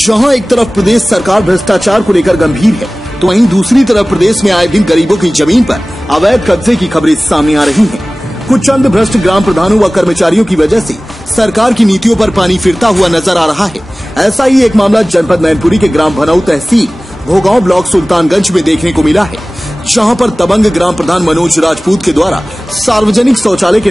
जहाँ एक तरफ़ प्रदेश सरकार भ्रष्टाचार को लेकर गंभीर है तो वहीं दूसरी तरफ़ प्रदेश में आए दिन गरीबों की ज़मीन पर अवैध कब्जे की खबरें सामने आ रही हैं। कुछ चंद भ्रष्ट ग्राम प्रधानों व कर्मचारियों की वजह से सरकार की नीतियों पर पानी फिरता हुआ नज़र आ रहा है ऐसा ही एक मामला जनपद मैनपुरी के ग्राम भनऊ तहसील, भोगांव ब्लॉक सुल्तानगंज में देखने को मिला है, जहाँ पर तबंग ग्राम प्रधान मनोज राजपूत के द्वारा सार्वजनिक शौचालय के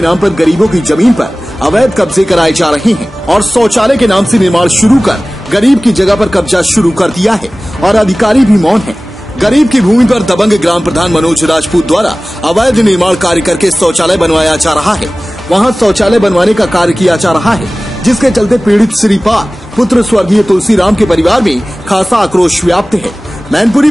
नाम पर गरीबों की ज़मीन पर अवैध कब्जे कराए जा रहे हैं और शौचालय के नाम से निर्माण शुरू कर गरीब की जगह पर कब्जा शुरू कर दिया है और अधिकारी भी मौन है। गरीब की भूमि पर दबंग ग्राम प्रधान मनोज राजपूत द्वारा अवैध निर्माण कार्य करके शौचालय बनवाया जा रहा है। वहाँ शौचालय बनवाने का कार्य किया जा रहा है, जिसके चलते पीड़ित श्रीपाल, पुत्र स्वर्गीय तुलसीराम के परिवार में खासा आक्रोश व्याप्त है। मैनपुरी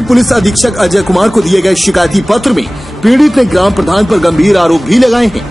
पुलिस अधीक्षक अजय कुमार को दिए गए शिकायती पत्र में पीड़ित ने ग्राम प्रधान पर गंभीर आरोप भी लगाए हैं।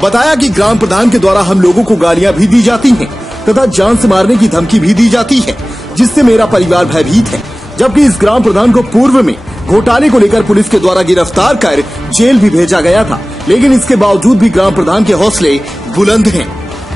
बताया कि ग्राम प्रधान के द्वारा हम लोगों को गालियाँ भी दी जाती हैं। तथा जान से मारने की धमकी भी दी जाती है, जिससे मेरा परिवार भयभीत है। जबकि इस ग्राम प्रधान को पूर्व में घोटाले को लेकर पुलिस के द्वारा गिरफ़्तार कर जेल भी भेजा गया था, लेकिन इसके बावजूद भी ग्राम प्रधान के हौसले बुलंद हैं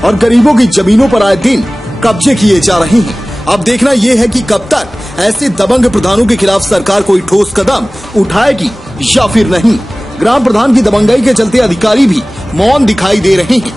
और गरीबों की जमीनों पर आए दिन कब्जे किए जा रहे हैं। अब देखना ये है कि कब तक ऐसे दबंग प्रधानों के खिलाफ सरकार कोई ठोस कदम उठाएगी या फिर नहीं। ग्राम प्रधान की दबंगाई के चलते अधिकारी भी मौन दिखाई दे रहे हैं।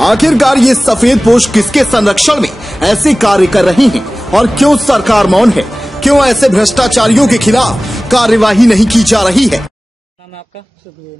आखिरकार ये सफ़ेद पोष किसके संरक्षण में ऐसे कार्य कर रहे हैं? और क्यों सरकार मौन है? क्यों ऐसे भ्रष्टाचारियों के खिलाफ कार्यवाही नहीं की जा रही है? नाम है आपका? सुखवीर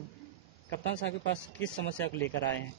कप्तान साहब के पास किस समस्या को लेकर आए हैं?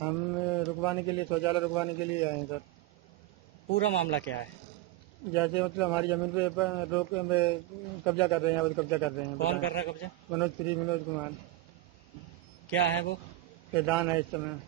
हम रुकवाने के लिए शौचालय रुकवाने के लिए आए हैं सर। पूरा मामला क्या है? जैसे मतलब हमारी ज़मीन पे रोक में कब्जा कर रहे हैं कब्जा कर रहे हैं। कौन कर रहा है कब्जा? मनोज श्री मनोज कुमार। क्या है वो? प्रधान है इस समय।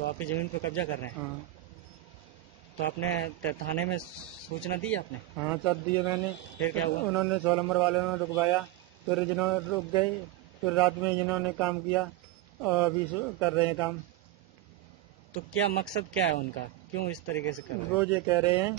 तो आपकी ज़मीन पे कब्जा कर रहे हैं? हाँ। तो आपने थाने में सूचना दी आपने? हाँ सर दिए मैंने। फिर क्या हुआ? उन्होंने सौ नंबर वाले ने रुकवाया फिर जिन्होंने रुक गए फिर रात में जिन्होंने काम किया और अभी कर रहे हैं काम। तो क्या मकसद क्या है उनका? क्यों इस तरीके से कर रहे हैं? वो ये कह रहे हैं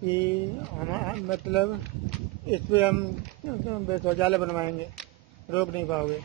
कि हम मतलब इस पे हम शौचालय बनवाएँगे रोक नहीं पाओगे।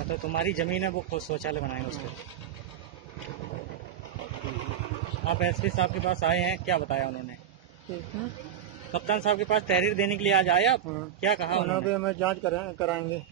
मतलब तुम्हारी ज़मीन है वो खुद शौचालय बनाएँगे उस पर आप एसपी साहब के पास आए हैं क्या बताया उन्होंने? कप्तान साहब के पास तहरीर देने के लिए आज आए आप हाँ। क्या कहा उन्होंने? हमें जाँच करा, कराएँगे।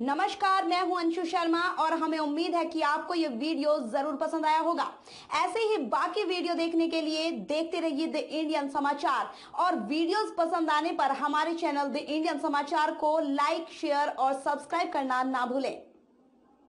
नमस्कार मैं हूँ अंशु शर्मा और हमें उम्मीद है कि आपको ये वीडियो ज़रूर पसंद आया होगा। ऐसे ही बाकी वीडियो देखने के लिए देखते रहिए द इंडियन समाचार और वीडियोस पसंद आने पर हमारे चैनल द इंडियन समाचार को लाइक शेयर और सब्सक्राइब करना ना भूलें।